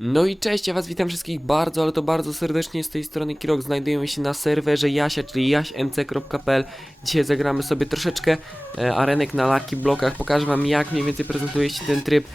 No i cześć, ja was witam wszystkich bardzo, ale to bardzo serdecznie z tej strony Kirok. Znajdujemy się na serwerze Jasia, czyli jaśmc.pl. Dzisiaj zagramy sobie troszeczkę e, arenek na Lucky Blockach. Pokażę wam jak mniej więcej prezentuje się ten tryb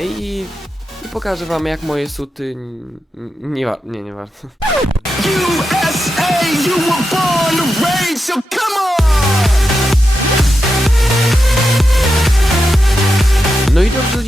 i, i pokażę wam jak moje suty... Nie, nie, nie warto. USA,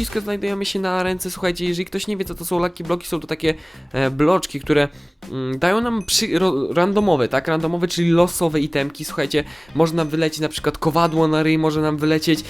ludziska, znajdujemy się na ręce. Słuchajcie, jeżeli ktoś nie wie, co to są Lucky Bloki, są to takie e, bloczki, które mm, dają nam przy, ro, randomowe, tak? Randomowe, czyli losowe itemki. Słuchajcie, może nam wylecieć na przykład kowadło na ryj, może nam wylecieć, e,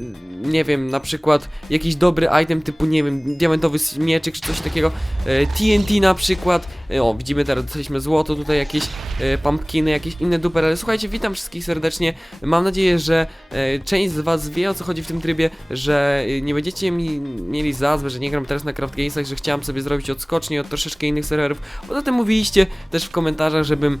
nie wiem, na przykład jakiś dobry item typu, nie wiem, diamentowy mieczyk czy coś takiego. E, TNT na przykład. E, o, widzimy teraz, dostaliśmy złoto, tutaj jakieś e, pumpkiny, jakieś inne duper, ale słuchajcie, witam wszystkich serdecznie. Mam nadzieję, że e, część z was wie o co chodzi w tym trybie, że e, nie będziecie mi, mieli za złe, że nie gram teraz na Craft Gamesach, że chciałem sobie zrobić odskocznie od troszeczkę innych serwerów. Poza tym mówiliście też w komentarzach, żebym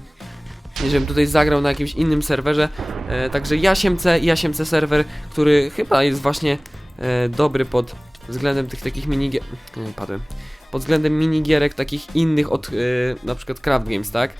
żebym tutaj zagrał na jakimś innym serwerze. E, także Jasiemce, Jasiemce serwer, który chyba jest właśnie e, dobry pod względem tych takich minigier... Nie, padłem. Pod względem minigierek takich innych od e, na przykład Craft Games, tak?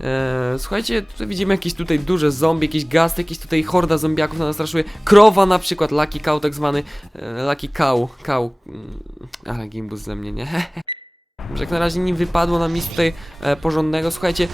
E, słuchajcie, tutaj widzimy jakieś tutaj duże zombie, jakieś gaz, jakieś tutaj horda zombiaków na nas straszuje. Krowa na przykład, Lucky Cow tak zwany. E, lucky Cow, Cow. Mm, ale gimbus ze mnie, nie? Że jak na razie nie wypadło nam nic tutaj porządnego. Słuchajcie,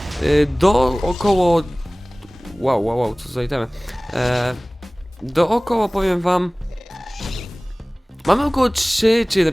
do około... Wow, wow, wow, co za itemy. Do około, powiem wam... Mamy około 3 czy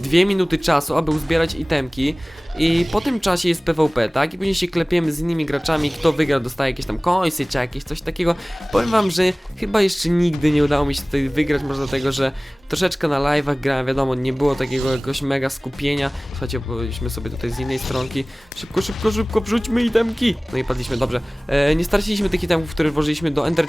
2 minuty czasu, aby uzbierać itemki. I po tym czasie jest PvP, tak? I później się klepiemy z innymi graczami, kto wygra dostaje jakieś tam coinsy czy jakieś coś takiego. Powiem wam, że chyba jeszcze nigdy nie udało mi się tutaj wygrać, może dlatego, że troszeczkę na live'ach grałem, wiadomo, nie było takiego jakiegoś mega skupienia. Słuchajcie, byliśmy sobie tutaj z innej stronki. Szybko, szybko, szybko, wrzućmy itemki! No i padliśmy, dobrze. E, nie straciliśmy tych itemów, które włożyliśmy do Ender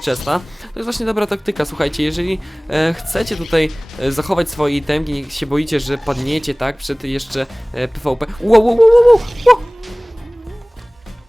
Chesta. To jest właśnie dobra taktyka, słuchajcie, jeżeli e, chcecie tutaj e, zachować swoje itemki, nie się boicie, że padniecie, tak, przed jeszcze e, PvP. Wow, wow, wow, wow,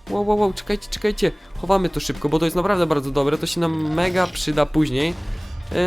wow! Wow, wow, czekajcie, czekajcie. Chowamy to szybko, bo to jest naprawdę bardzo dobre. To się nam mega przyda później.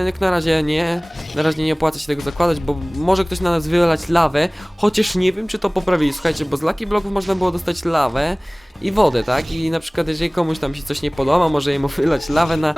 Jak na razie nie, na razie nie opłaca się tego zakładać, bo może ktoś na nas wylać lawę, chociaż nie wiem czy to poprawili, słuchajcie, bo z Lucky Blocków można było dostać lawę i wodę, tak? I na przykład jeżeli komuś tam się coś nie podoba, może jemu wylać lawę na...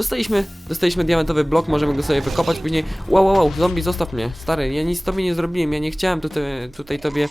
Dostaliśmy, dostaliśmy diamentowy blok, możemy go sobie wykopać później. Wow, wow, wow, zombie, zostaw mnie, stary, ja nic tobie nie zrobiłem, ja nie chciałem tutaj, tutaj tobie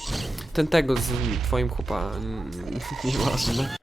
ten tego z twoim chłopa... Nieważne.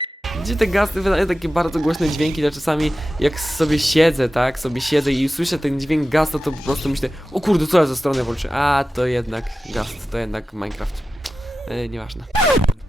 Gdzie te gasty wydają takie bardzo głośne dźwięki, ja czasami jak sobie siedzę, tak, sobie siedzę i słyszę ten dźwięk gasta, to po prostu myślę, o kurde, co ja za stronę włączę? A, to jednak gast, to jednak Minecraft. E, nieważne.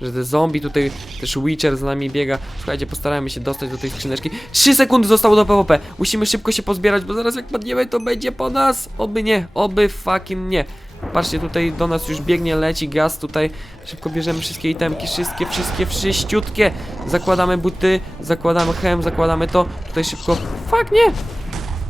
Że te zombie tutaj, też Witcher za nami biega. Słuchajcie, postarajmy się dostać do tej skrzyneczki. 3 sekundy zostało do PvP. Musimy szybko się pozbierać, bo zaraz jak padniemy, to będzie po nas. Oby nie, oby fucking nie. Patrzcie, tutaj do nas już biegnie, leci gaz tutaj. Szybko bierzemy wszystkie itemki, wszystkie, wszystkie, wszyściutkie. Zakładamy buty, zakładamy hem, zakładamy to. Tutaj szybko. Fuck, nie!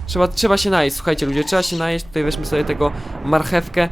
Trzeba, trzeba się najeść, słuchajcie ludzie, trzeba się najeść, tutaj weźmy sobie tego marchewkę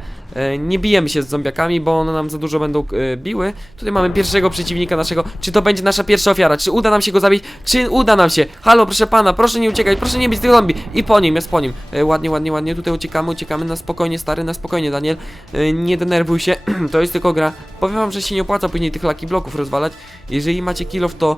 Nie bijemy się z zombiakami, bo one nam za dużo będą e, biły Tutaj mamy pierwszego przeciwnika naszego Czy to będzie nasza pierwsza ofiara? Czy uda nam się go zabić? Czy uda nam się? Halo, proszę pana, proszę nie uciekać, proszę nie być tych zombie I po nim, jest po nim e, Ładnie, ładnie, ładnie, tutaj uciekamy, uciekamy na spokojnie, stary, na spokojnie, Daniel e, Nie denerwuj się, to jest tylko gra Powiem wam, że się nie opłaca później tych laki bloków rozwalać Jeżeli macie kilof, to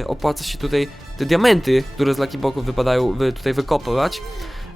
e, opłaca się tutaj te diamenty, które z Lucky Bloków wypadają, wy, tutaj wykopywać.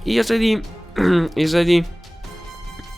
I jeżeli, jeżeli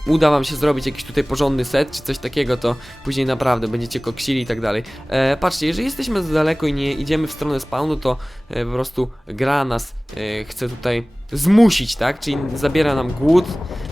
uda wam się zrobić jakiś tutaj porządny set, czy coś takiego, to później naprawdę będziecie koksili i tak dalej. E, patrzcie, jeżeli jesteśmy za daleko i nie idziemy w stronę spawnu, to e, po prostu gra nas e, chce tutaj zmusić, tak? Czyli zabiera nam głód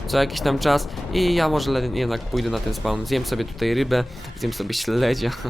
co jakiś tam czas i ja może jednak pójdę na ten spawn, zjem sobie tutaj rybę, zjem sobie śledzia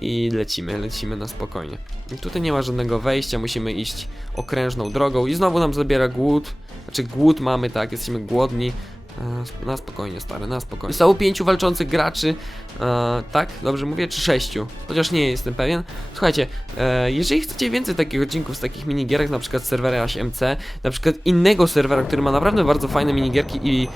i lecimy, lecimy na spokojnie. I tutaj nie ma żadnego wejścia, musimy iść okrężną drogą i znowu nam zabiera głód. Znaczy głód mamy, tak, jesteśmy głodni. E, Na spokojnie, stary, na spokojnie. Zostało pięciu walczących graczy, e, tak? Dobrze mówię, czy sześciu? Chociaż nie jestem pewien. Słuchajcie, e, jeżeli chcecie więcej takich odcinków z takich minigierek, na przykład z serwera 8MC, na przykład innego serwera, który ma naprawdę bardzo fajne minigierki i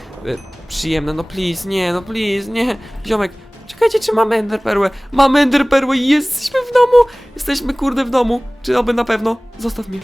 e, przyjemne, no please, nie, no please, nie, ziomek, Czekajcie, czy mamy enderperłę? Mamy enderperłę i jesteśmy w domu! Jesteśmy kurde w domu. Czy oby na pewno? Zostaw mnie.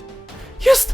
Jest!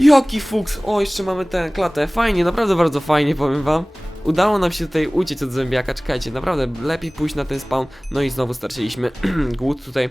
Jaki fuks! O, jeszcze mamy tę klatę. Fajnie, naprawdę bardzo fajnie, powiem wam. udało nam się tutaj uciec od zębiaka, czekajcie, naprawdę lepiej pójść na ten spawn, no i znowu straciliśmy głód tutaj.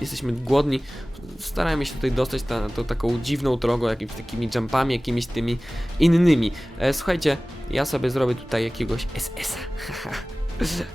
Jesteśmy głodni, starajmy się tutaj dostać na to taką dziwną drogą, jakimiś takimi jumpami, jakimiś tymi innymi. E, słuchajcie, ja sobie zrobię tutaj jakiegoś SS-a.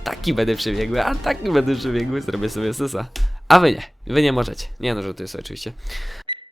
taki będę przebiegły, a taki będę przebiegły, zrobię sobie SS-a. A wy nie, wy nie możecie. Nie no, że to jest oczywiście.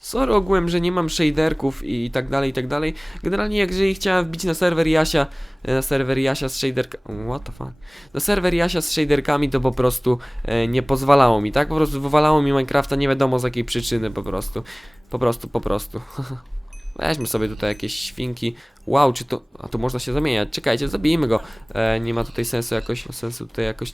Sorry ogółem, że nie mam shaderków i tak dalej, i tak dalej. Generalnie, jak jeżeli chciałem wbić na serwer Jasia, e, na serwer Jasia z shaderkami, what the fuck? Na serwer Jasia z shaderkami to po prostu e, nie pozwalało mi, tak? Po prostu wywalało mi Minecrafta, nie wiadomo z jakiej przyczyny, po prostu. Po prostu, po prostu. Weźmy sobie tutaj jakieś świnki. Wow, czy to. A tu można się zamieniać. Czekajcie, zabijmy go. E, nie ma tutaj sensu jakoś, sensu tutaj jakoś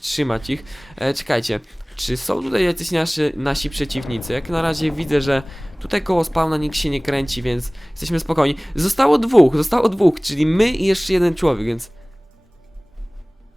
trzymać ich. E, czekajcie. Czy są tutaj jacyś nasi, nasi przeciwnicy? Jak na razie widzę, że tutaj koło spawna nikt się nie kręci, więc jesteśmy spokojni. Zostało dwóch, zostało dwóch, czyli my i jeszcze jeden człowiek, więc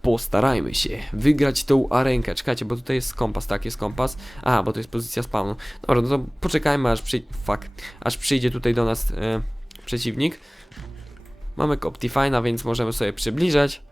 postarajmy się wygrać tą arenkę. Czekajcie, bo tutaj jest kompas, tak, jest kompas. Aha, bo to jest pozycja spawnu. Dobra, no to poczekajmy aż przyjdzie, fuck, aż przyjdzie tutaj do nas e, przeciwnik. Mamy Optifine'a, więc możemy sobie przybliżać.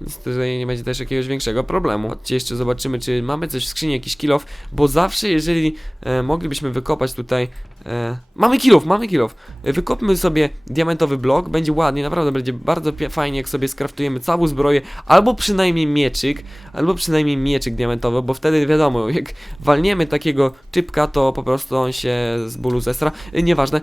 Więc tutaj nie będzie też jakiegoś większego problemu. Chodźcie jeszcze zobaczymy, czy mamy coś w skrzyni, jakiś kilof, bo zawsze jeżeli e, moglibyśmy wykopać tutaj... E, mamy kilof, mamy kilof. E, wykopmy sobie diamentowy blok, będzie ładnie, naprawdę będzie bardzo fajnie, jak sobie skraftujemy całą zbroję, albo przynajmniej mieczyk, albo przynajmniej mieczyk diamentowy, bo wtedy wiadomo, jak walniemy takiego typka, to po prostu on się z bólu zestra. E, nieważne.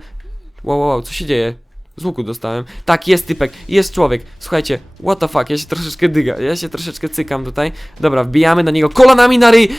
Wow, wow, wow, co się dzieje? Z łuku dostałem. Tak, jest typek, jest człowiek. Słuchajcie, what the fuck, ja się troszeczkę dyga, ja się troszeczkę cykam tutaj. Dobra, wbijamy na niego kolanami na ryj,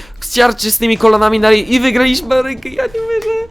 z tymi kolanami na ryj i wygraliśmy rękę, ja nie wierzę.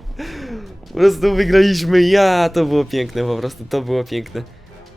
Po prostu wygraliśmy, ja, to było piękne, po prostu, to było piękne.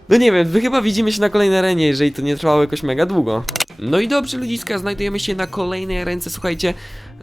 No nie wiem, wy chyba widzimy się na kolejnej arenie, jeżeli to nie trwało jakoś mega długo. No i dobrze, ludziska, znajdujemy się na kolejnej ręce, słuchajcie.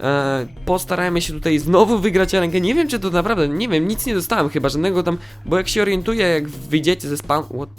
E, postarajmy się tutaj znowu wygrać rękę. Nie wiem, czy to naprawdę, nie wiem, nic nie dostałem chyba, żadnego tam, bo jak się orientuję, jak wyjdziecie ze spawn... What,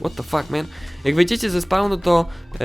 what the fuck, man? Jak wyjdziecie ze spawnu, to e,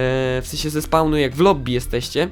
w sensie ze spawnu, jak w lobby jesteście,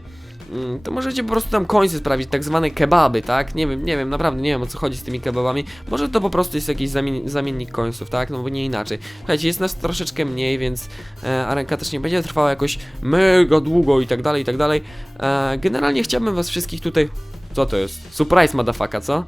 to możecie po prostu tam końce sprawić, tak zwane kebaby, tak? Nie wiem, nie wiem, naprawdę nie wiem o co chodzi z tymi kebabami. Może to po prostu jest jakiś zamien zamiennik końców, tak? No bo nie inaczej. Słuchajcie, jest nas troszeczkę mniej, więc e, arenka też nie będzie trwała jakoś mega długo i tak dalej, i tak dalej. E, generalnie chciałbym was wszystkich tutaj... Co to jest? Surprise, madafaka, co?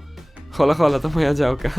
Hola, hola, to moja działka.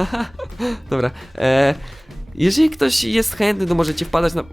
Dobra. E, jeżeli ktoś jest chętny, to możecie wpadać na.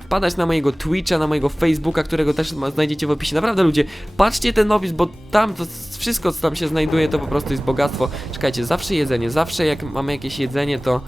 Wpadać na mojego Twitcha, na mojego Facebooka, którego też ma, znajdziecie w opisie. Naprawdę ludzie, patrzcie ten opis, bo tam to wszystko, co tam się znajduje, to po prostu jest bogactwo. Czekajcie, zawsze jedzenie, zawsze jak mamy jakieś jedzenie, to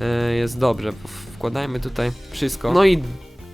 e, jest dobrze. Wkładajmy tutaj wszystko. No i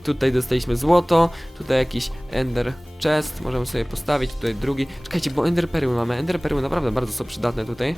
tutaj dostaliśmy złoto, tutaj jakiś ender chest, możemy sobie postawić, tutaj drugi. Czekajcie, bo ender perły mamy. Ender perły naprawdę bardzo są przydatne tutaj.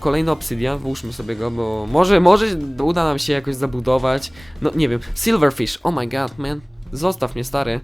Kolejny obsydian, włóżmy sobie go, bo może, może uda nam się jakoś zabudować. No nie wiem. Silverfish, oh my god, man. Zostaw mnie, stary.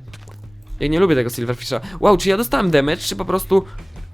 Ja nie lubię tego silverfisha. Wow, czy ja dostałem damage, czy po prostu...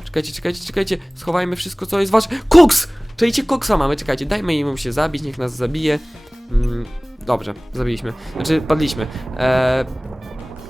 Czekajcie, czekajcie, czekajcie. Schowajmy wszystko, co jest wasze. Koks! Czekajcie, koksa mamy, czekajcie. Dajmy im się zabić, niech nas zabije. Mm, dobrze, zabiliśmy. Znaczy, padliśmy. Eee...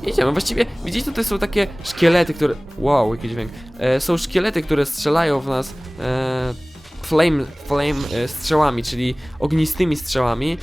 Idziemy, właściwie widzicie tutaj są takie szkielety, które... Wow, jaki dźwięk. E, są szkielety, które strzelają w nas e, flame, flame e, strzałami, czyli ognistymi strzałami.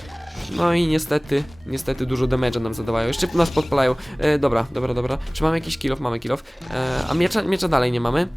No i niestety, niestety dużo damage'a nam zadawają. Jeszcze nas podpalają. E, dobra, dobra, dobra. Czy mamy jakiś kill off? Mamy kill off. E, a miecza, miecza dalej nie mamy.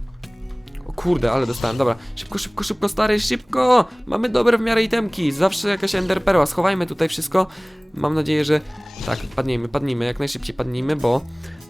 Kurde, ale dostałem. Dobra, szybko, szybko, szybko, stary, szybko! Mamy dobre w miarę itemki. Zawsze jakaś ender perła. Schowajmy tutaj wszystko. Mam nadzieję, że tak, padnijmy, padnijmy, jak najszybciej padnijmy, bo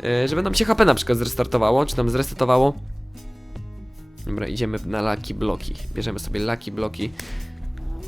e, żeby nam się HP na przykład zrestartowało, czy tam zresetowało. Dobra, idziemy na laki bloki. Bierzemy sobie laki bloki.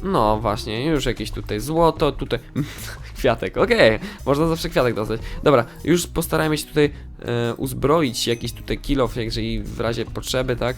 No właśnie, już jakieś tutaj złoto, tutaj kwiatek, okej, można zawsze kwiatek dostać. Dobra, już postarajmy się tutaj e, uzbroić jakiś tutaj kilof, jeżeli w razie potrzeby, tak?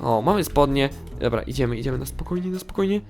O, mamy spodnie. Dobra, idziemy, idziemy na spokojnie, na spokojnie.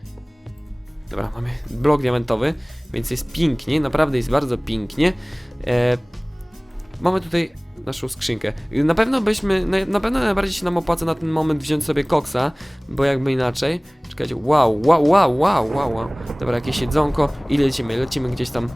Dobra, mamy blok diamentowy, więc jest pięknie, naprawdę jest bardzo pięknie. E, mamy tutaj naszą skrzynkę. Na pewno byśmy, na, na pewno najbardziej się nam opłaca na ten moment wziąć sobie koksa, bo jakby inaczej. Czekajcie, wow, wow, wow, wow, wow, wow. Dobra, jakieś jedzonko i lecimy, lecimy gdzieś tam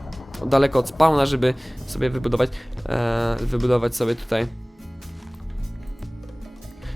daleko od spawna, żeby sobie wybudować, e, wybudować sobie tutaj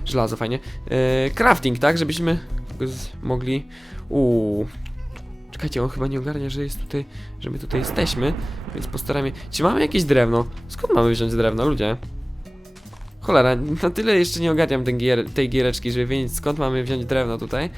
żelazo, fajnie. E, crafting, tak, żebyśmy mogli, uuu, Czekajcie, on chyba nie ogarnia, że jest tutaj, że my tutaj jesteśmy, więc postaramy... Czy mamy jakieś drewno? Skąd mamy wziąć drewno, ludzie? Cholera, na tyle jeszcze nie ogarniam gier, tej giereczki, żeby wiedzieć skąd mamy wziąć drewno tutaj.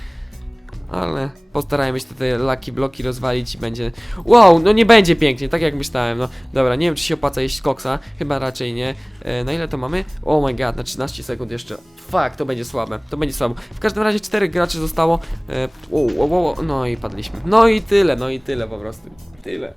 Ale postarajmy się te laki bloki rozwalić i będzie... Wow, no nie będzie pięknie, tak jak myślałem, no. Dobra, nie wiem czy się opłaca jeść koksa, chyba raczej nie. E, na ile to mamy? Oh my god, na 13 sekund jeszcze. Fuck, to będzie słabe, to będzie słabo. W każdym razie 4 graczy zostało. E, wow, wow, wow, no i padliśmy. No i tyle, no i tyle po prostu. Tyle.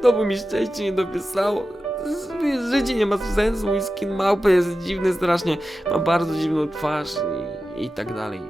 Znowu mi szczęście nie dopisało. Życie nie ma sensu, mój skin małpy jest dziwny strasznie. Ma bardzo dziwną twarz i, i tak dalej,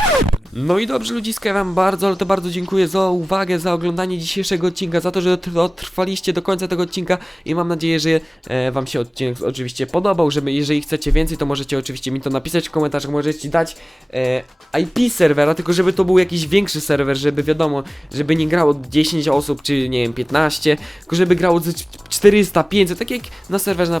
Woo! No i dobrze ludziska, ja wam bardzo, ale to bardzo dziękuję za uwagę, za oglądanie dzisiejszego odcinka, za to, że dotrwaliście do końca tego odcinka i mam nadzieję, że e, wam się odcinek oczywiście podobał, żeby jeżeli chcecie więcej, to możecie oczywiście mi to napisać w komentarzach, możecie dać e, IP serwera, tylko żeby to był jakiś większy serwer, żeby wiadomo, żeby nie grało 10 osób, czy nie wiem, 15, tylko żeby grało ze 400, 500, tak jak na serwerze na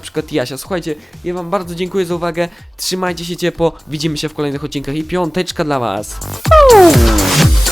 przykład Jasia. Słuchajcie, ja wam bardzo dziękuję za uwagę, trzymajcie się ciepło, widzimy się w kolejnych odcinkach i piąteczka dla was. Woo!